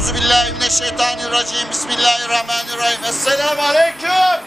Euzu billahi mineşşeytanirracim. Bismillahirrahmanirrahim. Esselamu aleyküm.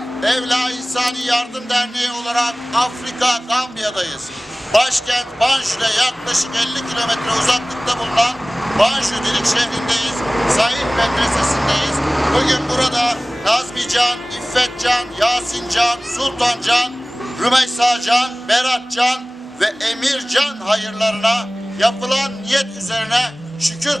Evla İnsani Yardım Derneği olarak Afrika Gambiya'dayız. Başkent Banjul'e yaklaşık 50 kilometre uzaklıkta bulunan Banjul Dilik şehrindeyiz. Said Medresesi'ndeyiz. Bugün burada Nazmican, İffetcan, Yasincan, Sultancan, Rümeysacan, Beratcan ve Emircan hayırlarına yapılan niyet üzerine şükür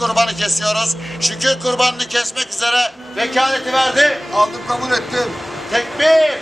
kurbanı kesiyoruz. Şükür kurbanını kesmek üzere vekaleti verdi. Aldım kabul ettim. Tekbir.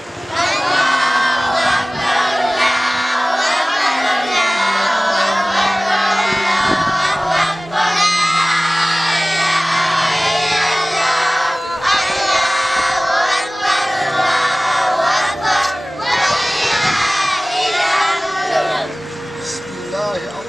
Bismillahi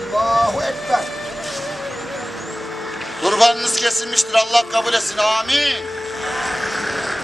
Kurbanınız kesilmiştir. Allah kabul etsin. Amin.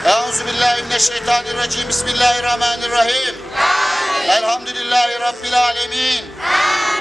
Euzu billahi mineşşeytanirracim. Bismillahirrahmanirrahim. Elhamdülillahi Rabbil alemin.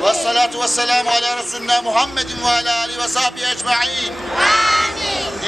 Ve salatu ve selamu ala Resulüne Muhammedin ve ala alihi ve sahbihi ecma'in.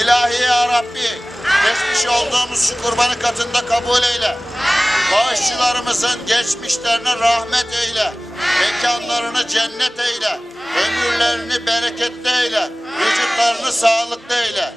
İlahi ya Rabbi, geçmiş olduğumuz şu kurbanı katında kabul eyle. Bağışçılarımızın geçmişlerine rahmet eyle. Mekanlarını cennet eyle. Ömürlerini bereketli eyle. Vücutlarını sağlıklı eyle.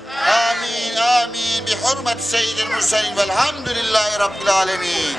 Amin, amin. Bi hurmeti seyyidil murselin velhamdülillahi rabbil alemin.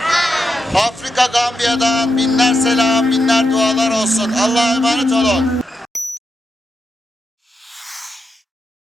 Afrika Gambiya'dan